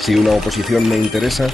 Si una oposición me interesa,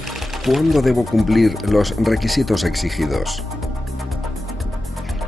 ¿cuándo debo cumplir los requisitos exigidos?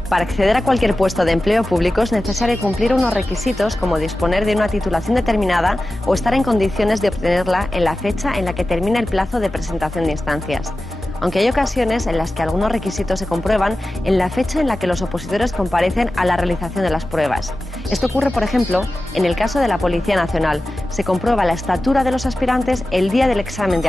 Para acceder a cualquier puesto de empleo público es necesario cumplir unos requisitos como disponer de una titulación determinada o estar en condiciones de obtenerla en la fecha en la que termina el plazo de presentación de instancias. Aunque hay ocasiones en las que algunos requisitos se comprueban en la fecha en la que los opositores comparecen a la realización de las pruebas. Esto ocurre, por ejemplo, en el caso de la Policía Nacional. Se comprueba la estatura de los aspirantes el día del examen de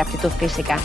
aptitud física.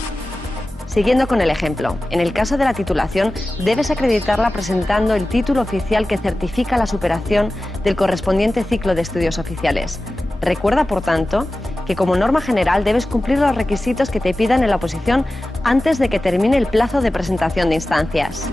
Siguiendo con el ejemplo, en el caso de la titulación debes acreditarla presentando el título oficial que certifica la superación del correspondiente ciclo de estudios oficiales. Recuerda, por tanto, que como norma general debes cumplir los requisitos que te pidan en la oposición antes de que termine el plazo de presentación de instancias.